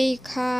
ดีค่ะ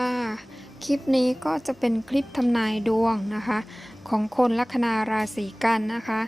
คลิปนี้ก็จะเป็นคลิปทำนายดวงนะคะ ของคนลัคนาราศีกันนะคะ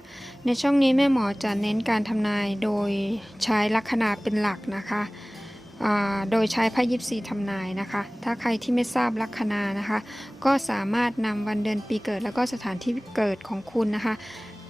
ในช่องนี้แม่หมอจะเน้นการทำนายโดยใช้ลัคนาเป็นหลักนะคะโดยใช้ไพ่ยิปซีทำนายนะคะ ถ้าใครที่ไม่ทราบลัคนานะคะ ก็สามารถนำวันเดือนปีเกิดแล้วก็สถานที่เกิดของคุณนะคะ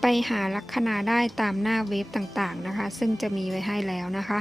ไปหาลัคนาได้ตามหน้าเว็บต่างๆนะคะ ซึ่งจะมีไว้ให้แล้วนะคะ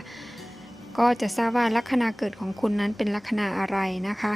ก็จะทราบว่าลัคนาเกิดของคุณนั้นเป็นลัคนาอะไรนะคะ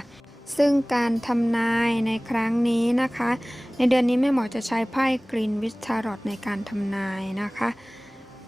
ซึ่งการทำนายในครั้งนี้นะคะ ในเดือนนี้แม่หมอจะใช้ไพ่กรีนวิชทารอตในการทำนายนะคะ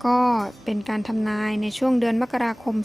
ก็เป็นการทำนายในช่วงเดือนมกราคม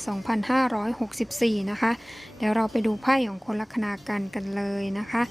2564 นะคะ เดี๋ยวเราไปดูไพ่ของคนลัคนากันกันเลยนะคะ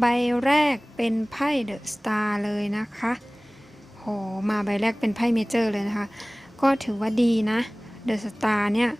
ใบแรกเป็นไพ่เดอะสตาร์เลยนะคะโหมาใบแรกเป็นไพ่เมเจอร์เลยนะคะ ก็ถือว่าดีนะ เดอะสตาร์เนี่ย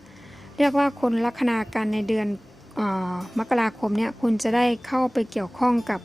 เรียกว่าคนลัคนากันในเดือนออมกราคมเนี่ยคุณจะได้เข้าไปเกี่ยวข้องกับ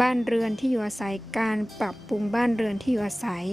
บ้านเรือนที่อยู่อาศัยการปรับปรุงบ้านเรือนที่อยู่อาศัย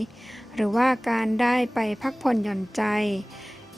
หรือว่าการได้ไปพักผ่อนหย่อนใจ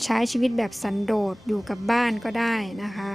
ใช้ชีวิตแบบสันโดษอยู่กับบ้านก็ได้นะคะ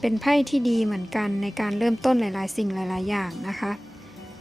เป็นไพ่ที่ดีเหมือนกันในการเริ่มต้นหลาย ๆ สิ่งหลาย ๆ อย่างนะคะ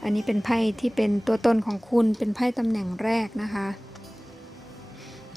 อันนี้เป็นไพ่ที่เป็นตัวตนของคุณเป็นไพ่ตำแหน่งแรกนะคะ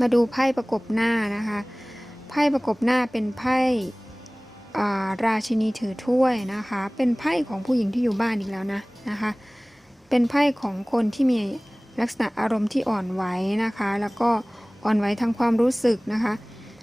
มาดูไพ่ประกบหน้านะคะ ไพ่ประกบหน้าเป็นไพ่ราชินีถือถ้วยนะคะ เป็นไพ่ของผู้หญิงที่อยู่บ้านอีกแล้วนะนะคะ เป็นไพ่ของคนที่มีลักษณะอารมณ์ที่อ่อนไหวนะคะ แล้วก็อ่อนไหวทางความรู้สึกนะคะ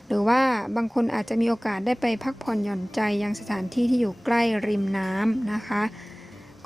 หรือว่าบางคนอาจจะมีโอกาสได้ไปพักผ่อนหย่อนใจยังสถานที่ที่อยู่ใกล้ริมน้ำนะคะ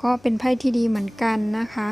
ก็เป็นไพ่ที่ดีเหมือนกันนะคะ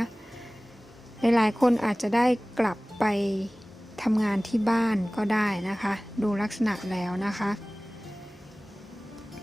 หลายๆ คนอาจจะได้กลับไป ทำงานที่บ้านก็ได้นะคะ ดูลักษณะแล้วนะคะ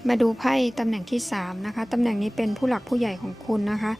มาดูไพ่ตำแหน่งที่ 3 นะคะตำแหน่งนี้เป็นผู้หลักผู้ใหญ่ของคุณนะคะ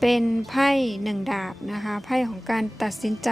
เป็นไพ่หนึ่งดาบนะคะไพ่ของการตัดสินใจ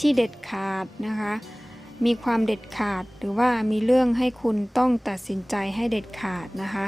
ที่เด็ดขาดนะคะ มีความเด็ดขาดหรือว่ามีเรื่องให้คุณต้องตัดสินใจให้เด็ดขาดนะคะ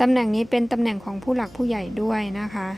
ตำแหน่งนี้เป็นตำแหน่งของผู้หลักผู้ใหญ่ด้วยนะคะ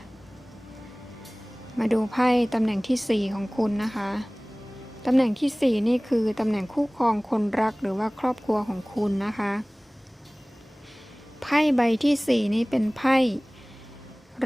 มาดูไพ่ตำแหน่งทีสี่4 ของคุณนะคะ ตำแหน่งที่ 4 นี่คือตำแหน่งคู่ครองคนรักหรือว่าครอบครัวของคุณนะคะ ไพ่ใบที่ 4 นี่เป็นไพ่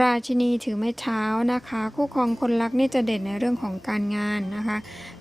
ราชินีถือไม้เท้านะคะ คู่ครองคนรักนี่จะเด่นในเรื่องของการงานนะคะ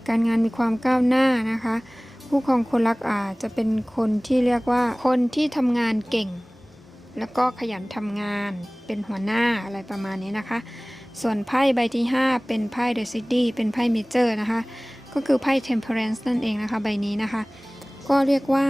การงานมีความก้าวหน้านะคะ คู่ครองคนรักอาจจะเป็นคนที่เรียกว่าคนที่ทำงานเก่ง แล้วก็ขยันทำงานเป็นหัวหน้าอะไรประมาณนี้นะคะ ส่วนไพ่ใบที่ 5 เป็นไพ่ The City เป็นไพ่เมเจอร์นะคะ ก็คือไพ่ Temperance นั่นเองนะคะใบนี้นะคะ ก็เรียกว่า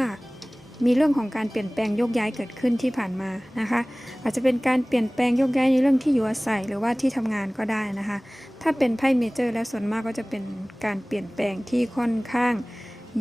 มีเรื่องของการเปลี่ยนแปลงโยกย้ายเกิดขึ้นที่ผ่านมานะคะ อาจจะเป็นการเปลี่ยนแปลงโยกย้ายในเรื่องที่อยู่อาศัยหรือว่าที่ทำงานก็ได้นะคะ ถ้าเป็นไพ่เมเจอร์และส่วนมากก็จะเป็นการเปลี่ยนแปลงที่ค่อนข้าง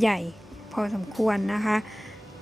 ใหญ่พอสมควรนะคะ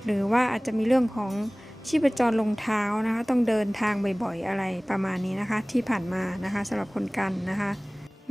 หรือว่าอาจจะมีเรื่องของชีพจรลงเท้านะคะ ต้องเดินทางบ่อยๆอะไรประมาณนี้นะคะ ที่ผ่านมานะคะสำหรับคนกันนะคะ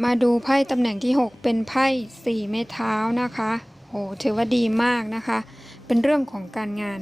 มาดูไพ่ตำแหน่งที่ 6 เป็นไพ่สี่ไม้เท้านะคะโหถือว่าดีมากนะคะ เป็นเรื่องของการงาน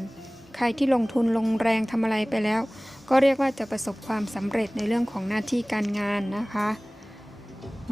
ใครที่ลงทุนลงแรงทำอะไรไปแล้ว ก็เรียกว่าจะประสบความสำเร็จในเรื่องของหน้าที่การงานนะคะ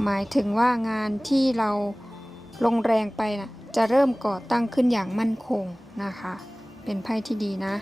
หมายถึงว่างานที่เราลงแรงไปนะจะเริ่มก่อตั้งขึ้นอย่างมั่นคงนะคะ เป็นไพ่ที่ดีนะ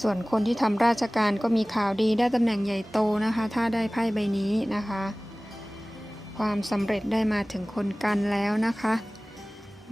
ส่วนคนที่ทำราชการก็มีข่าวดีได้ตำแหน่งใหญ่โตนะคะ ถ้าได้ไพ่ใบนี้นะคะ ความสำเร็จได้มาถึงคนกันแล้วนะคะ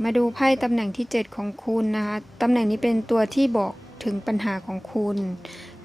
มาดูไพ่ตำแหน่งที่ 7 ของคุณนะคะตำแหน่งนี้เป็นตัวที่บอกถึงปัญหาของคุณ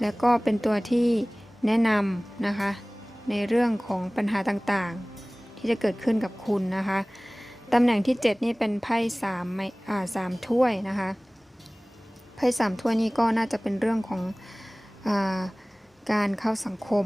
และก็เป็นตัวที่แนะนำนะคะ ในเรื่องของปัญหาต่างๆ ที่จะเกิดขึ้นกับคุณนะคะตำแหน่งที่ 7 นี่เป็นไพ่สามไม้อ่าสามถ้วยนะคะไพ่สามถ้วยนี่ก็น่าจะเป็นเรื่องของอการเข้าสังคม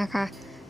นะคะ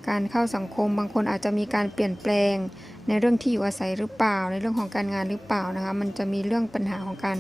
การเข้าสังคมบางคนอาจจะมีการเปลี่ยนแปลงในเรื่องที่อยู่อาศัยหรือเปล่า ในเรื่องของการงานหรือเปล่านะคะ มันจะมีเรื่องปัญหาของการ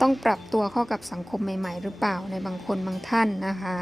ต้องปรับตัวเข้ากับสังคมใหม่ ๆ หรือเปล่าในบางคนบางท่านนะคะ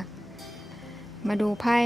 มาดูไพ่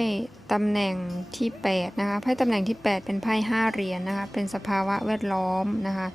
ตำแหน่งที่8นะคะไพ่ตำแหน่งที่ 8 เป็นไพ่5เหรียญนะคะเป็นสภาวะแวดล้อมนะคะ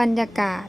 บรรยากาศ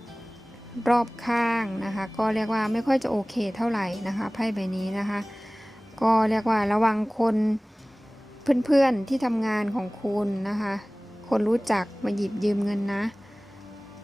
รอบข้างนะคะ ก็เรียกว่าไม่ค่อยจะโอเคเท่าไหร่นะคะไพ่ใบนี้นะคะ ก็เรียกว่าระวังคน เพื่อนๆที่ทำงานของคุณนะคะ คนรู้จักมาหยิบยืมเงินนะ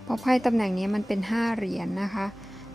เพราะไพ่ตำแหน่งนี้มันเป็น5เหรียญนะคะ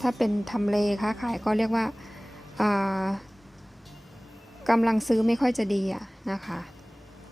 ถ้าเป็นทำเลค้าขายก็เรียกว่าอ่ากำลังซื้อไม่ค่อยจะดีอะนะคะ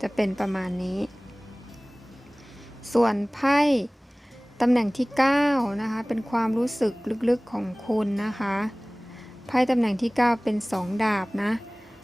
จะเป็นประมาณนี้ ส่วนไพ่ตำแหน่งที่ 9 นะคะ เป็นความรู้สึกลึกๆของคุณนะคะ ไพ่ตำแหน่งที่ 9 เป็น 2 ดาบนะ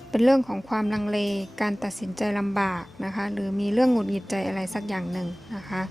เป็นเรื่องของความลังเล การตัดสินใจลำบากนะคะ หรือมีเรื่องหงุดหงิดใจอะไรสักอย่างหนึ่งนะคะ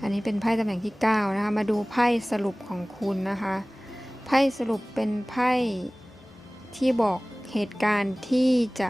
อันนี้เป็นไพ่ตำแหน่งที่9นะคะ มาดูไพ่สรุปของคุณนะคะ ไพ่สรุปเป็นไพ่ที่บอกเหตุการณ์ที่จะ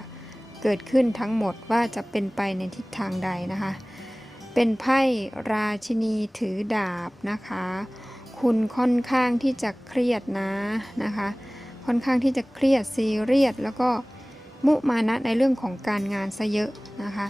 เกิดขึ้นทั้งหมดว่าจะเป็นไปในทิศทางใดนะคะ เป็นไพ่ราชินีถือดาบนะคะ คุณค่อนข้างที่จะเครียดนะนะคะ ค่อนข้างที่จะเครียดซีเรียสแล้วก็มุมานะในเรื่องของการงานซะเยอะนะคะ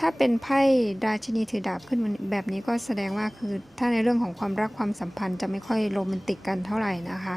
ถ้าเป็นไพ่ราชินีถือดาบขึ้นแบบนี้ก็แสดงว่าคือถ้าในเรื่องของความรักความสัมพันธ์จะไม่ค่อยโรแมนติกกันเท่าไหร่นะคะ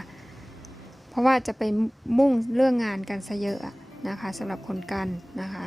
เพราะว่าจะไปมุ่งเรื่องงานกันซะเยอะอะนะคะสำหรับคนกันนะคะ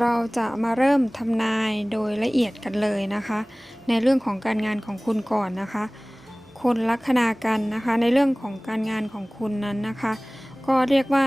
เราจะมาเริ่มทำนายโดยละเอียดกันเลยนะคะ ในเรื่องของการงานของคุณก่อนนะคะ คนลัคนากันนะคะ ในเรื่องของการงานของคุณนั้นนะคะ ก็เรียกว่า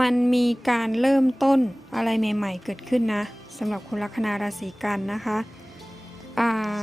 มันมีการเริ่มต้นอะไรใหม่ ๆ เกิดขึ้นนะสำหรับคนลัคนาราศีกันนะคะอ่า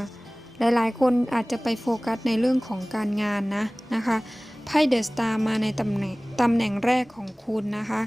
หลายๆ คนอาจจะไปโฟกัสในเรื่องของการงานนะนะคะไพ่เดอะสตาร์มาในตำแหน่งตำแหน่งแรกของคุณนะคะ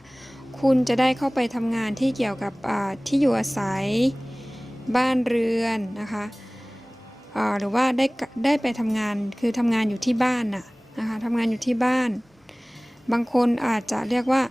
คุณจะได้เข้าไปทำงานที่เกี่ยวกับที่อยู่อาศัยบ้านเรือนนะคะ หรือว่าได้ได้ไปทำงานคือทำงานอยู่ที่บ้านน่ะนะคะทำงานอยู่ที่บ้าน บางคนอาจจะเรียกว่า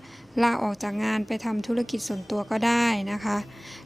ลาออกจากงานไปทำธุรกิจส่วนตัวก็ได้นะคะ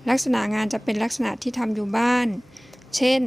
ลักษณะงานจะเป็นลักษณะที่ทำอยู่บ้าน เช่น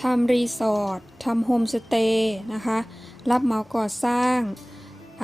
ทำรีสอร์ททำโฮมสเตย์นะคะ รับเหมาก่อสร้าง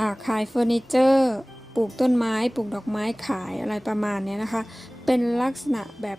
าขายเฟอร์นิเจอร์ ปลูกต้นไม้ ปลูกดอกไม้ขายอะไรประมาณเนี้ยนะคะ เป็นลักษณะแบบ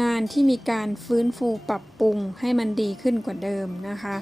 งานที่มีการฟื้นฟูปรับปรุงให้มันดีขึ้นกว่าเดิมนะคะ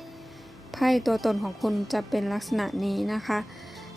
ไพ่ตัวตนของคุณจะเป็นลักษณะนี้นะคะ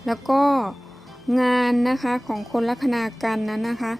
แล้วก็งานนะคะของคนลัคนากันนั้นนะคะ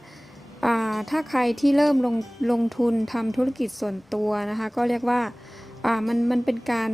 ถ้าใครที่เริ่มลงลงทุนทำธุรกิจส่วนตัวนะคะ ก็เรียกว่าอ่ามันมันเป็นการ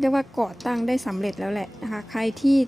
เรียกว่าก่อตั้งได้สำเร็จแล้วแหละนะคะ ใครที่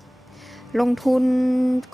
ลงทุน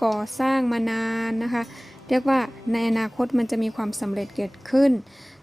ก่อสร้างมานานนะคะ เรียกว่าในอนาคตมันจะมีความสำเร็จเกิดขึ้น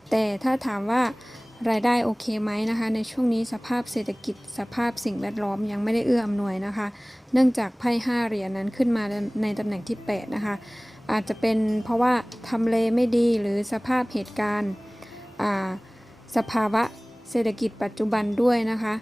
แต่ถ้าถามว่ารายได้โอเคไหมนะคะ ในช่วงนี้สภาพเศรษฐกิจสภาพสิ่งแวดล้อมยังไม่ได้เอื้ออำนวยนะคะ เนื่องจากไพ่ห้าเหรียญนั้นขึ้นมาในตำแหน่งที่ 8 นะคะ อาจจะเป็นเพราะว่าทำเลไม่ดีหรือสภาพเหตุการณ์สภาวะเศรษฐกิจปัจจุบันด้วยนะคะ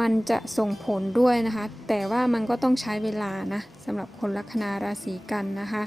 มันจะส่งผลด้วยนะคะ แต่ว่ามันก็ต้องใช้เวลานะสำหรับคนลัคนาราศีกันนะคะ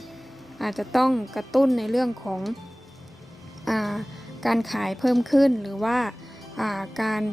อาจจะต้องกระตุ้นในเรื่องของ การขายเพิ่มขึ้นหรือว่าาการ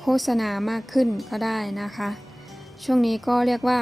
โฆษณามากขึ้นก็ได้นะคะ ช่วงนี้ก็เรียกว่า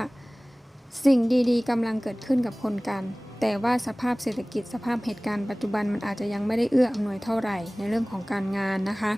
สิ่งดีๆกำลังเกิดขึ้นกับคนกัน แต่ว่าสภาพเศรษฐกิจสภาพเหตุการณ์ปัจจุบันมันอาจจะยังไม่ได้เอื้ออำนวยเท่าไหร่ในเรื่องของการงานนะคะ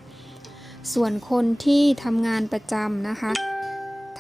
ส่วนคนที่ทำงานประจำนะคะ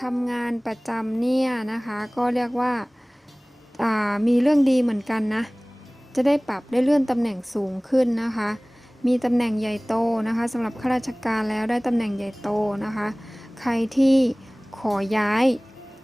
ทำงานประจำเนี่ยนะคะ ก็เรียกว่าอ่ามีเรื่องดีเหมือนกันนะ จะได้ปรับได้เลื่อนตำแหน่งสูงขึ้นนะคะ มีตำแหน่งใหญ่โตนะคะสำหรับข้าราชการแล้วได้ตำแหน่งใหญ่โตนะคะ ใครที่ขอย้าย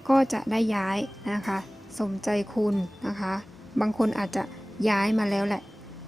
ก็จะได้ย้ายนะคะ สมใจคุณนะคะ บางคนอาจจะย้ายมาแล้วแหละ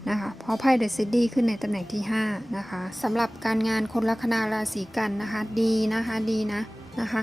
นะคะเพราะไพ่เดอะซิตี้ขึ้นในตำแหน่งที่ 5 นะคะสำหรับการงานคนลัคนาราศีกันนะคะ ดีนะคะดีนะนะคะ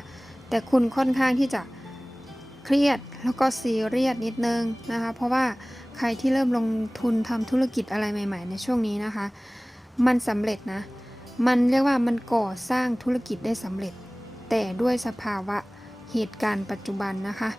แต่คุณค่อนข้างที่จะ เครียดแล้วก็ซีเรียสนิดนึงนะคะ เพราะว่าใครที่เริ่มลงทุนทำธุรกิจอะไรใหม่ ๆ ในช่วงนี้นะคะ มันสำเร็จนะ มันเรียกว่ามันก่อสร้างธุรกิจได้สำเร็จ แต่ด้วยสภาวะเหตุการณ์ปัจจุบันนะคะ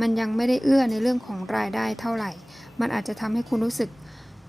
มันยังไม่ได้เอื้อในเรื่องของรายได้เท่าไหร่ มันอาจจะทำให้คุณรู้สึก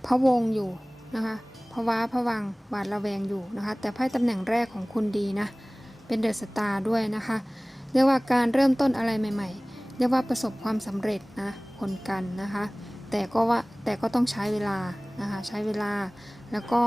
พะวงอยู่นะคะภาวะผวังหวาดระแวงอยู่นะคะ แต่ไพ่ตำแหน่งแรกของคุณดีนะ เป็นเดอะสตาร์ด้วยนะคะ เรียกว่าการเริ่มต้นอะไรใหม่ ๆ เรียกว่าประสบความสำเร็จนะคนกันนะคะ แต่ก็ว่าแต่ก็ต้องใช้เวลานะคะใช้เวลา แล้วก็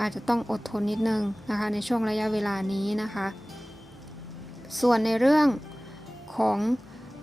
อาจจะต้องอดทนนิดนึงนะคะในช่วงระยะเวลานี้นะคะ ส่วนในเรื่องของ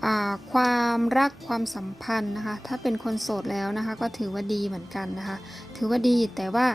อความรักความสัมพันธ์นะคะ ถ้าเป็นคนโสดแล้วนะคะ ก็ถือว่าดีเหมือนกันนะคะ ถือว่าดีแต่ว่า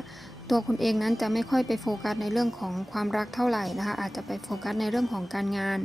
ตัวคุณเองนั้นจะไม่ค่อยไปโฟกัสในเรื่องของความรักเท่าไหร่นะคะ อาจจะไปโฟกัสในเรื่องของการงาน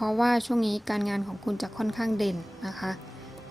เพราะว่าช่วงนี้การงานของคุณจะค่อนข้างเด่นนะคะ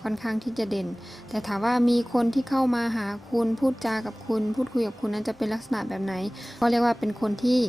ค่อนข้างที่จะเด่น แต่ถามว่ามีคนที่เข้ามาหาคุณพูดจากับคุณ พูดคุยกับคุณนั้นจะเป็นลักษณะแบบไหน ก็เรียกว่าเป็นคนที่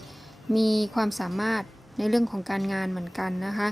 มีความสามารถในเรื่องของการงานเหมือนกันนะคะ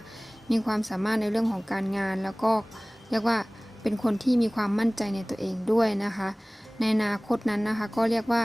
มีความสามารถในเรื่องของการงานแล้วก็เรียกว่าเป็นคนที่มีความมั่นใจในตัวเองด้วยนะคะ ในอนาคตนั้นนะคะก็เรียกว่า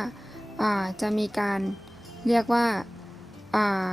าจะมีการเรียกว่าอ่า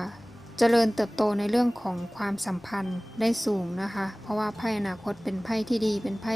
เจริญเติบโตในเรื่องของความสัมพันธ์ได้สูงนะคะ เพราะว่าไพ่อนาคตเป็นไพ่ที่ดีเป็นไพ่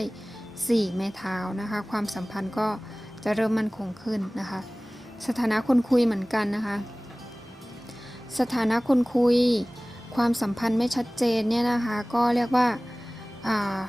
สี่ไม้เท้านะคะ ความสัมพันธ์ก็จะเริ่มมั่นคงขึ้นนะคะ สถานะคนคุยเหมือนกันนะคะ สถานะคนคุย ความสัมพันธ์ไม่ชัดเจนเนี่ยนะคะก็เรียกว่าอ่า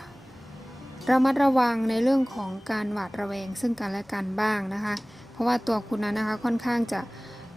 ระมัดระวังในเรื่องของการหวาดระแวงซึ่งกันและกันบ้างนะคะ เพราะว่าตัวคุณนั้นนะคะค่อนข้างจะ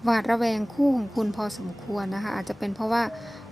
หวาดระแวงคู่ของคุณพอสมควรนะคะ อาจจะเป็นเพราะว่า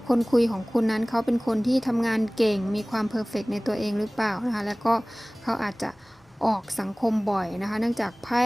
คนคุยของคุณนั้นเขาเป็นคนที่ทำงานเก่งมีความเพอร์เฟกในตัวเองหรือเปล่านะคะ แล้วก็เขาอาจจะออกสังคมบ่อยนะคะ เนื่องจากไพ่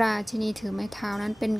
ราชินีถือไม้เท้านั้นเป็น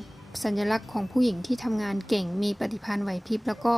สัญลักษณ์ของผู้หญิงที่ทำงานเก่ง มีปฏิภาณไหวพริบ แล้วก็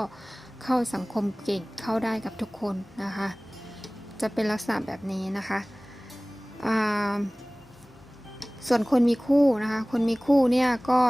เข้าสังคมเก่งเข้าได้กับทุกคนนะคะ จะเป็นลักษณะแบบนี้นะคะส่วนคนมีคู่นะคะ คนมีคู่เนี่ยก็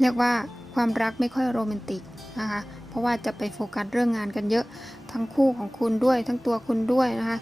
เรียกว่าความรักไม่ค่อยโรแมนติกนะคะเพราะว่าจะไปโฟกัสเรื่องงานกันเยอะทั้งคู่ของคุณด้วย ทั้งตัวคุณด้วยนะคะ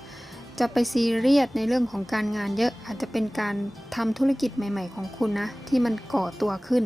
จะไปซีเรียสในเรื่องของการงานเยอะอาจจะเป็นการทำธุรกิจใหม่ ๆ ของคุณนะที่มันก่อตัวขึ้น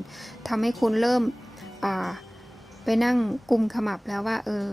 ทำให้คุณเริ่มไปนั่งกุมขมับแล้วว่าเออ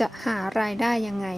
จะหารายได้ยังไง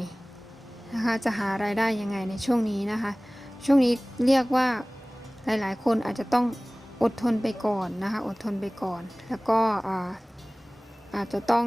นะคะจะหารายได้ยังไงในช่วงนี้นะคะ ช่วงนี้เรียกว่าหลายๆ คนอาจจะต้อง อดทนไปก่อนนะคะ อดทนไปก่อน แล้วก็อาอาจจะต้อง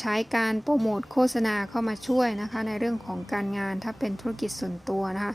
ใช้การโปรโมทโฆษณาเข้ามาช่วยนะคะ ในเรื่องของการงานถ้าเป็นธุรกิจส่วนตัวนะคะ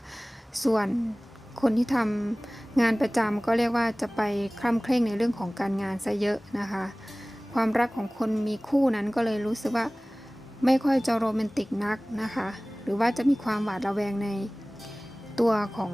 ส่วนคนที่ทำงานประจำก็เรียกว่าจะไปคล่ำเคร่งในเรื่องของการงานซะเยอะนะคะ ความรักของคนมีคู่นั้นก็เลยรู้สึกว่าไม่ค่อยจะโรแมนติกนักนะคะ หรือว่าจะมีความหวาดระแวงในตัวของ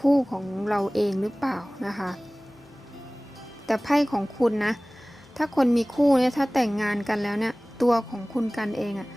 คู่ของเราเองหรือเปล่านะคะ แต่ไพ่ของคุณนะ ถ้าคนมีคู่เนี่ยถ้าแต่งงานกันแล้วเนี่ยตัวของคุณกันเองอะ่ะ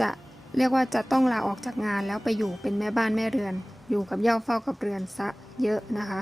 จะเรียกว่าจะต้องลาออกจากงานแล้วไปอยู่เป็นแม่บ้านแม่เรือน อยู่กับเย่าเฝ้ากับเรือนซะเยอะนะคะ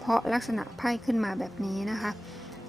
เพราะลักษณะไพ่ขึ้นมาแบบนี้นะคะ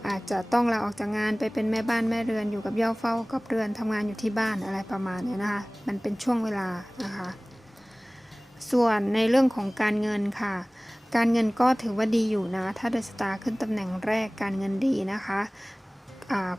อาจจะต้องลาออกจากงานไปเป็นแม่บ้านแม่เรือน อยู่กับเย่าเฝ้ากับเรือนทำงานอยู่ที่บ้านอะไรประมาณเนี้ยนะคะ มันเป็นช่วงเวลานะคะ ส่วนในเรื่องของการเงินค่ะ การเงินก็ถือว่าดีอยู่นะ ถ้าเดอะสตาร์ขึ้นตำแหน่งแรกการเงินดีนะคะ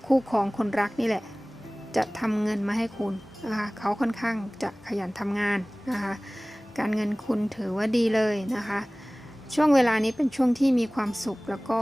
คู่ครองคนรักนี่แหละ จะทำเงินมาให้คุณนะคะเขาค่อนข้างจะขยันทำงานนะคะการเงินคุณถือว่าดีเลยนะคะ ช่วงเวลานี้เป็นช่วงที่มีความสุขแล้วก็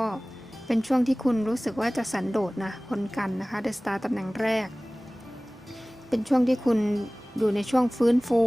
เป็นช่วงที่คุณรู้สึกว่าจะสันโดษนะคนกันนะคะเดอะสตาร์ตำแหน่งแรก เป็นช่วงที่คุณอยู่ในช่วงฟื้นฟู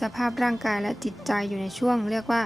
สภาพร่างกายและจิตใจอยู่ในช่วงเรียกว่า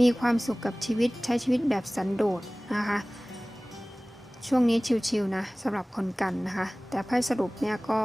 มีความสุขกับชีวิตใช้ชีวิตแบบสันโดษนะคะ ช่วงนี้ชิวๆนะสำหรับคนกันนะคะ แต่ไพ่สรุปเนี่ยก็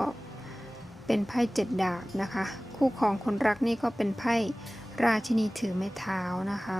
เป็นไพ่เจ็ดดาบนะคะ คู่ของคนรักนี่ก็เป็นไพ่ราชินีถือไม้เท้านะคะ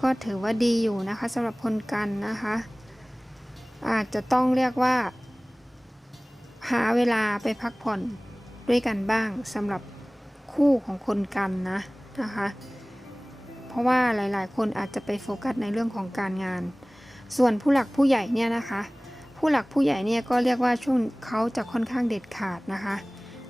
ก็ถือว่าดีอยู่นะคะสำหรับคนกันนะคะ อาจจะต้องเรียกว่า หาเวลาไปพักผ่อนด้วยกันบ้างสำหรับคู่ของคนกันนะนะคะ ราะว่าหลายๆ คนอาจจะไปโฟกัสในเรื่องของการงาน ส่วนผู้หลักผู้ใหญ่เนี่ยนะคะ ผู้หลักผู้ใหญ่เนี่ยก็เรียกว่าช่วงเขาจะค่อนข้างเด็ดขาดนะคะ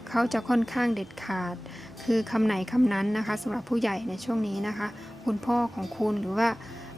เขาจะค่อนข้างเด็ดขาด คือคำไหนคำนั้นนะคะสำหรับผู้ใหญ่ในช่วงนี้นะคะ คุณพ่อของคุณหรือว่า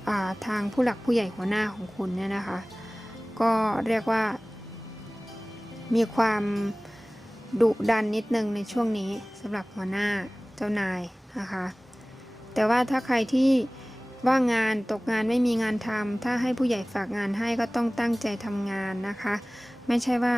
อ่าทางผู้หลักผู้ใหญ่หัวหน้าของคุณเนี่ยนะคะ ก็เรียกว่า มีความดุดันนิดนึงในช่วงนี้สำหรับหัวหน้าเจ้านายนะคะ แต่ว่าถ้าใครที่ว่างงานตกงานไม่มีงานทำถ้าให้ผู้ใหญ่ฝากงานให้ก็ต้องตั้งใจทำงานนะคะ ไม่ใช่ว่า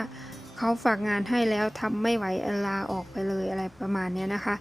เขาฝากงานให้แล้วทำไม่ไหวลาออกไปเลยอะไรประมาณนี้นะคะ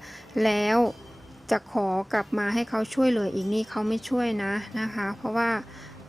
แล้วจะขอกลับมาให้เขาช่วยเหลืออีกนี่เขาไม่ช่วยนะนะคะ เพราะว่า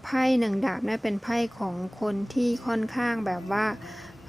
ไพ่หนึ่งดาบนี่เป็นไพ่ของคนที่ค่อนข้างแบบว่า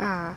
อ่า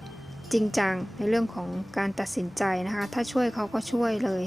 จริงจังในเรื่องของการตัดสินใจนะคะ ถ้าช่วยเขาก็ช่วยเลย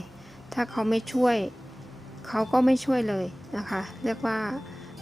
ถ้าเขาไม่ช่วย เขาก็ไม่ช่วยเลยนะคะ เรียกว่า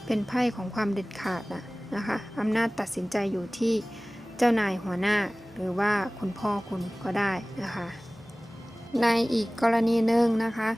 เป็นไพ่ของความเด็ดขาดนะนะคะอำนาจตัดสินใจอยู่ที่เจ้านายหัวหน้าหรือว่าคุณพ่อคุณก็ได้นะคะ ในอีกกรณีหนึ่งนะคะ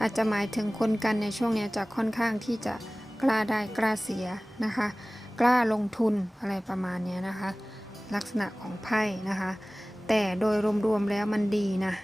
อาจจะหมายถึงคนกันในช่วงนี้จะค่อนข้างที่จะกล้าได้กล้าเสียนะคะ กล้าลงทุนอะไรประมาณนี้นะคะ ลักษณะของไพ่นะคะ แต่โดยรวมๆแล้วมันดีนะ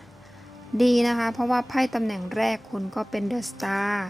ดีนะคะ เพราะว่าไพ่ตำแหน่งแรกคุณก็เป็นเดอะสตาร์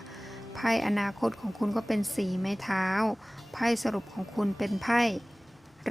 ไพ่อนาคตของคุณก็เป็นสีไม้เท้า ไพ่สรุปของคุณเป็นไพ่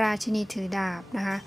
ราชินีถือดาบนะคะ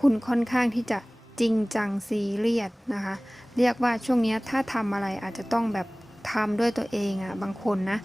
คุณค่อนข้างที่จะจริงจังซีเรียสนะคะ เรียกว่าช่วงนี้ถ้าทำอะไรอาจจะต้องแบบทำด้วยตัวเองอะ่ะบางคนนะ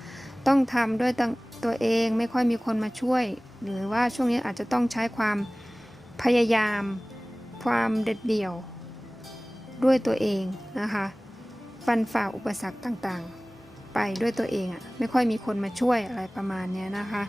ต้องทำด้วยตตัวเองไม่ค่อยมีคนมาช่วย หรือว่าช่วงนี้อาจจะต้องใช้ความพยายามความเด็ดเดี่ยว ด้วยตัวเองนะคะฟันฝ่าอุปสรรคต่างๆ ไปด้วยตัวเองอะ่ะไม่ค่อยมีคนมาช่วยอะไรประมาณเนี้ยนะคะ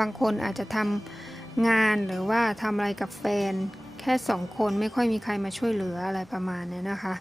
บางคนอาจจะทำงานหรือว่าทำอะไรกับแฟน แค่สองคนไม่ค่อยมีใครมาช่วยเหลืออะไรประมาณเนี้ยนะคะ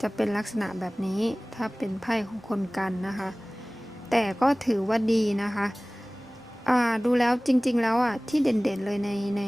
จะเป็นลักษณะแบบนี้ถ้าเป็นไพ่ของคนกันนะคะ แต่ก็ถือว่าดีนะคะดูแล้วจริงๆแล้วอะที่เด่นๆเลยในใน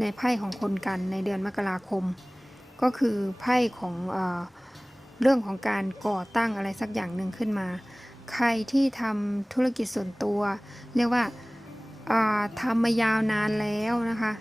ในไพ่ของคนกันในเดือนมกราคม ก็คือไพ่ของอเรื่องของการก่อตั้งอะไรสักอย่างหนึ่งขึ้นมา ใครที่ทำธุรกิจส่วนตัว เรียกว่าอ่าทำมายาวนานแล้วนะคะ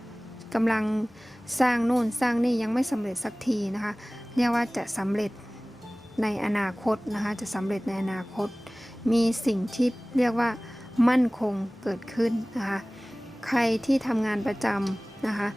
กำลังสร้างนู่นสร้างนี่ยังไม่สำเร็จสักทีนะคะเรียกว่าจะสำเร็จในอนาคตนะคะจะสำเร็จในอนาคต มีสิ่งที่เรียกว่ามั่นคงเกิดขึ้นนะคะใครที่ทำงานประจำนะคะ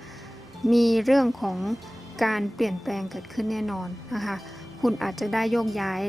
มีเรื่องของ การเปลี่ยนแปลงเกิดขึ้นแน่นอนนะคะ คุณอาจจะได้โยกย้าย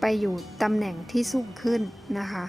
ไปอยู่ตำแหน่งที่สูงขึ้นนะคะ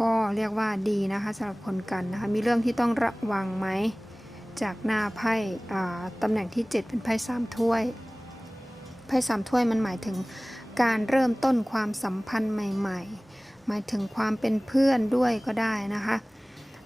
ก็เรียกว่าดีนะคะสำหรับคนกันนะคะ มีเรื่องที่ต้องระวังไหม จากหน้าไพ่ตำแหน่งที่ 7 เป็นไพ่สามถ้วย ไพ่สามถ้วยมันหมายถึงการเริ่มต้นความสัมพันธ์ใหม่ ๆ หมายถึงความเป็นเพื่อนด้วยก็ได้นะคะ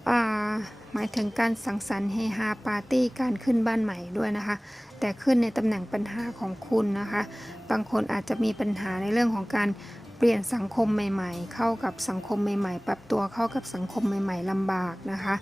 อ่า หมายถึงการสังสรรค์เฮฮาปาร์ตี้การขึ้นบ้านใหม่ด้วยนะคะ แต่ขึ้นในตำแหน่งปัญหาของคุณนะคะ บางคนอาจจะมีปัญหาในเรื่องของการเปลี่ยนสังคมใหม่ ๆ เข้ากับสังคมใหม่ๆ ปรับตัวเข้ากับสังคมใหม่ ๆลำบากนะคะ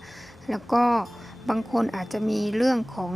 แล้วก็บางคนอาจจะมีเรื่องของ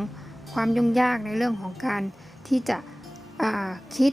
ความยุ่งยากในเรื่องของการที่จะคิด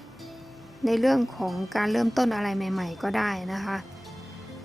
ในเรื่องของการเริ่มต้นอะไรใหม่ ๆ ก็ได้นะคะ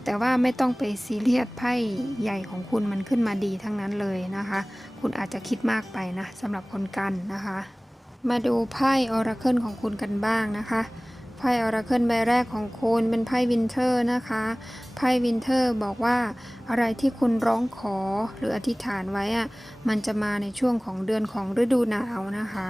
แต่ว่าไม่ต้องไปซีเรียสไพ่ใหญ่ของคุณมันขึ้นมาดีทั้งนั้นเลยนะคะ คุณอาจจะคิดมากไปนะสำหรับคนกันนะคะ มาดูไพ่ออราเคิลของคุณกันบ้างนะคะไพ่ออราเคิลใบแรกของคุณเป็นไพ่วินเทอร์นะคะไพ่วินเทอร์บอกว่าอะไรที่คุณร้องขอหรืออธิษฐานไว้อะมันจะมาในช่วงของเดือนของฤดูหนาวนะคะ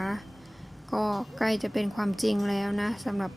ก็ใกล้จะเป็นความจริงแล้วนะสำหรับ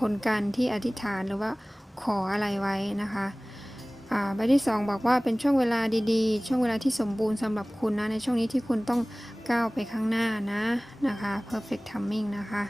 คนกันที่อธิษฐานหรือว่า ขออะไรไว้นะคะใบที่ 2 บอกว่าเป็นช่วงเวลาดีๆ ช่วงเวลาที่สมบูรณ์สำหรับคุณนะ ในช่วงนี้ที่คุณต้องก้าวไปข้างหน้านะนะคะ perfect timing นะคะ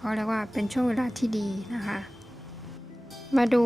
ก็เรียกว่าเป็นช่วงเวลาที่ดีนะคะ มาดู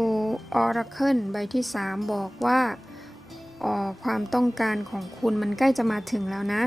Oracle ใบที่ 3 บอกว่าออความต้องการของคุณมันใกล้จะมาถึงแล้วนะ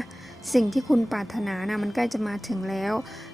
สิ่งที่คุณปรารถนานะมันใกล้จะมาถึงแล้ว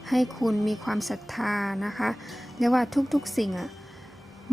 ให้คุณมีความศรัทธานะคะ เรียกว่าทุกๆสิ่งอะ่ะ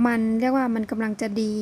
มันเรียกว่ามันกำลังจะดี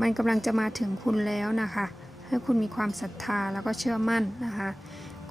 มันกำลังจะมาถึงคุณแล้วนะคะ ให้คุณมีความศรัทธาแล้วก็เชื่อมั่นนะคะ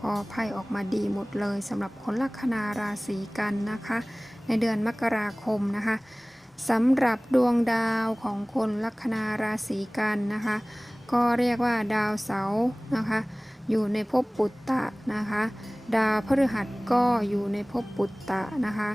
ก็ไพ่ออกมาดีหมดเลยสำหรับคนลัคนาราศีกันนะคะ ในเดือนมกราคมนะคะสำหรับดวงดาวของคนลัคนาราศีกันนะคะ ก็เรียกว่าดาวเสาร์นะคะ อยู่ในภพปุตตะนะคะ ดาวพฤหัสก็อยู่ในภพปุตตะนะคะ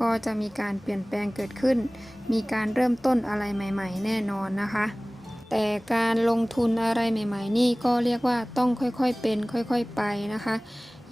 ก็จะมีการเปลี่ยนแปลงเกิดขึ้น มีการเริ่มต้นอะไรใหม่ ๆ แน่นอนนะคะ แต่การลงทุนอะไรใหม่ ๆ นี่ก็เรียกว่าต้องค่อยๆเป็นค่อยๆไปนะคะ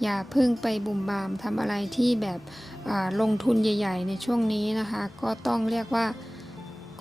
อย่าเพึ่งไปบุ่มบามทำอะไรที่แบบลงทุนใหญ่ ๆ ในช่วงนี้นะคะ ก็ต้องเรียกว่า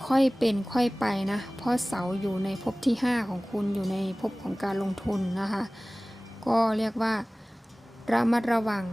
ค่อยเป็นค่อยไปนะ เพราะเสาอยู่ในภพที่ 5 ของคุณอยู่ในภพของการลงทุนนะคะ ก็เรียกว่าระมัดระวัง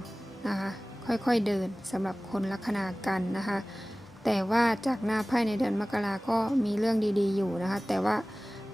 นะคะค่อยๆเดินสำหรับคนลัคนากันนะคะแต่ว่าจากหน้าไพ่ในเดือนมกราก็มีเรื่องดีๆอยู่นะคะแต่ว่า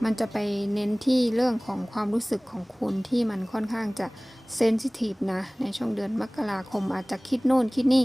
มันจะไปเน้นที่เรื่องของความรู้สึกของคุณที่มันค่อนข้างจะเซนซิทีฟนะในช่วงเดือนมกราคมอาจจะคิดโน่นคิดนี่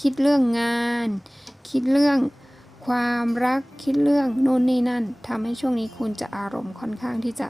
คิดเรื่องงาน คิดเรื่องความรักคิดเรื่องโน่นนี่นั่นทำให้ช่วงนี้คุณจะอารมณ์ค่อนข้างที่จะ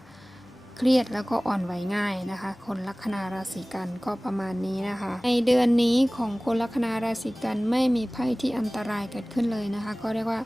เครียดแล้วก็อ่อนไหวง่ายนะคะ คนลัคนาราศีกันก็ประมาณนี้นะคะ ในเดือนนี้ของคนลัคนาราศีกันไม่มีไพ่ที่อันตรายเกิดขึ้นเลยนะคะ ก็เรียกว่า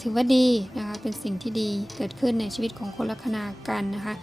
ถือว่าดีนะคะ เป็นสิ่งที่ดีเกิดขึ้นในชีวิตของคนลัคนากันนะคะ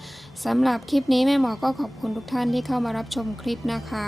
สำหรับคลิปนี้แม่หมอก็ขอบคุณทุกท่านที่เข้ามารับชมคลิปนะคะ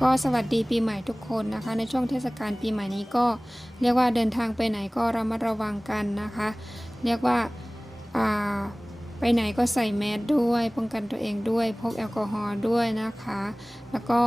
ก็สวัสดีปีใหม่ทุกคนนะคะ ในช่วงเทศกาลปีใหม่นี้ก็เรียกว่าเดินทางไปไหนก็ระมัดระวังกันนะคะ เรียกว่าอ่า ไปไหนก็ใส่แมสด้วย ป้องกันตัวเองด้วย พกแอลกอฮอล์ด้วยนะคะ แล้วก็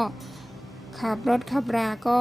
ขับรถขับราก็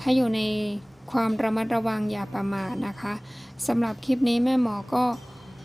ให้อยู่ในความระมัดระวังอย่าประมาทนะคะสำหรับคลิปนี้แม่หมอก็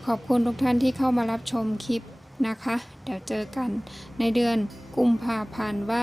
ขอบคุณทุกท่านที่เข้ามารับชมคลิปนะคะ เดี๋ยวเจอกันในเดือนกุมภาพันธ์ว่า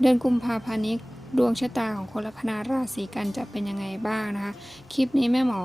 เดือนกุมภาพันธ์นี้ดวงชะตาของคนลัคนาราศีกันจะเป็นยังไงบ้างนะคะ คลิปนี้แม่หมอ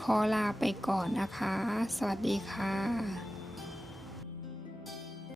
ขอลาไปก่อนนะคะ สวัสดีค่ะ